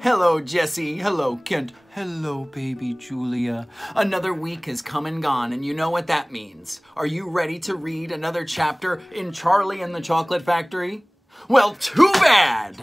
Hello, Jesse. Hello, Kent. Hello, baby Julia. Another week has come and gone, and you know what that means. Are you ready to read another chapter in Charlie and the Chocolate Factory? Well, too bad!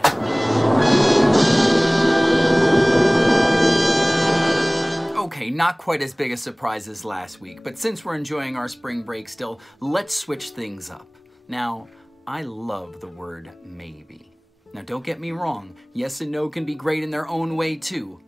Okay, not quite as big a surprise as last week, but since we're enjoying our spring break still, let's switch things up. Now, I love the word maybe. Now, don't get me wrong, yes and no can be great in their own way too,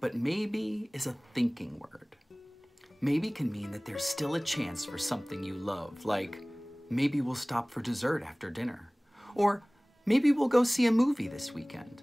but maybe is a thinking word. Maybe can mean that there's still a chance for something you love, like maybe we'll stop for dessert after dinner, or maybe we'll go see a movie this weekend.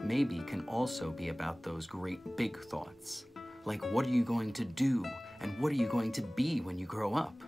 Maybe can also be about those great big thoughts, like what are you going to do and what are you going to be when you grow up?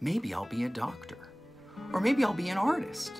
Maybe I'll be a doctor, or maybe I'll be an artist,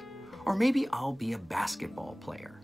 or maybe I'll be a basketball player.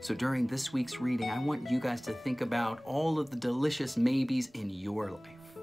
So during this week's reading, I want you guys to think about all of the delicious maybes in your life.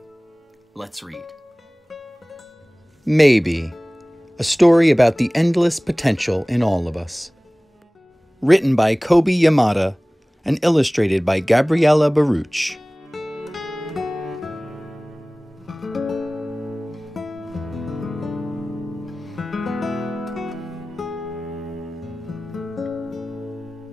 Let's read. Maybe, a story about the endless potential in all of us. Written by Kobi Yamada and illustrated by Gabriella Barouch.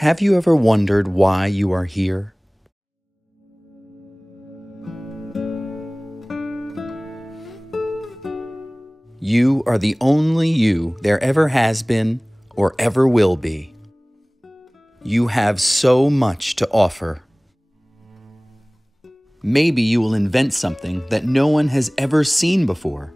Have you ever wondered why you are here? You are the only you there ever has been or ever will be. You have so much to offer. Maybe you will invent something that no one has ever seen before.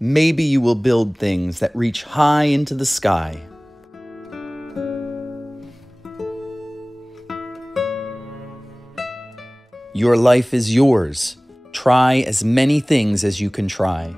Maybe you will build things that reach high into the sky. Your life is yours. Try as many things as you can try.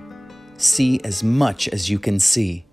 See as much as you can see.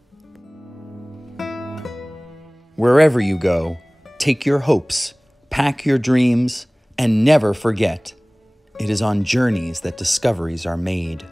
Wherever you go, take your hopes, pack your dreams, and never forget it is on journeys that discoveries are made.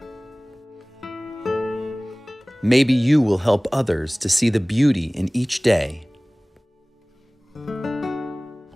Maybe you will help others to see the beauty in each day.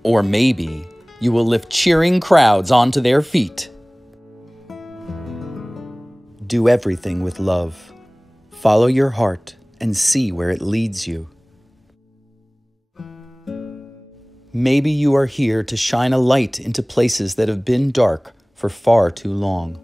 Or maybe you will lift cheering crowds onto their feet. Do everything with love. Follow your heart and see where it leads you. Maybe you are here to shine a light into places that have been dark for far too long.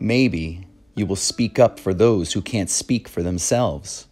Maybe you will speak up for those who can't speak for themselves.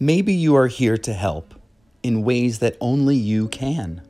Maybe you are here to help in ways that only you can.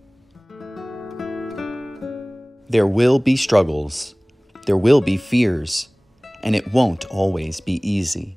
There will be struggles, there will be fears, and it won't always be easy.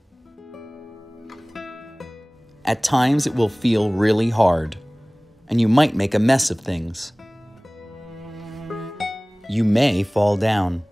At times, it will feel really hard, and you might make a mess of things. You may fall down.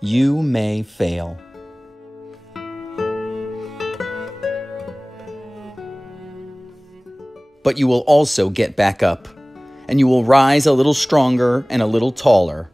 You may fail. but you will also get back up, and you will rise a little stronger and a little taller,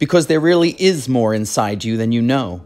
because there really is more inside you than you know,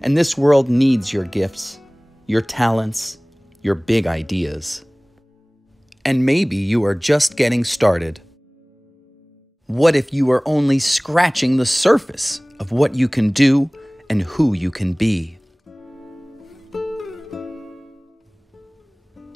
and this world needs your gifts, your talents, your big ideas. And maybe you are just getting started. What if you are only scratching the surface of what you can do and who you can be?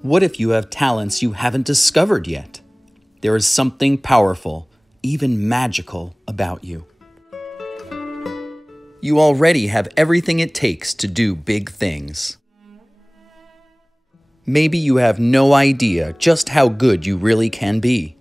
What if you have talents you haven't discovered yet? There is something powerful, even magical, about you. You already have everything it takes to do big things. Maybe you have no idea just how good you really can be.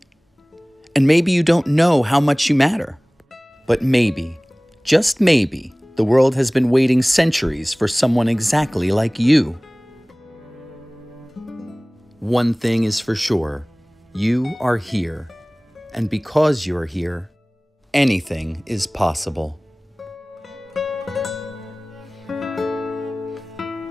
And maybe you don't know how much you matter. But maybe, just maybe, the world has been waiting centuries for someone exactly like you. One thing is for sure you are here, and because you are here, anything is possible.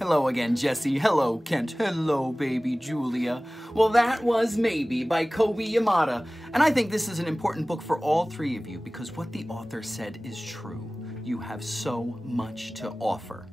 Hello again, Jesse. Hello, Kent. Hello, baby Julia. Well, that was Maybe by Kobi Yamada. And I think this is an important book for all three of you because what the author said is true. You have so much to offer.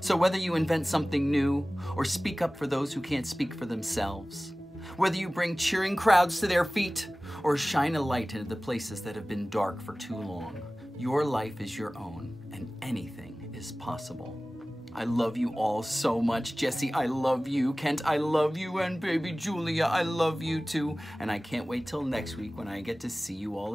So whether you invent something new or speak up for those who can't speak for themselves, whether you bring cheering crowds to their feet or shine a light into the places that have been dark for too long, your life is your own and anything is possible. I love you all so much. Jesse, I love you. Kent, I love you. And baby Julia, I love you too. And I can't wait till next week when I get to see you all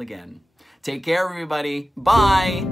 again. Take care, everybody. Bye.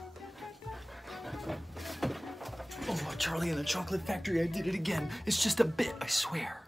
Oh, Charlie and the Chocolate Factory, I did it again. It's just a bit, I swear.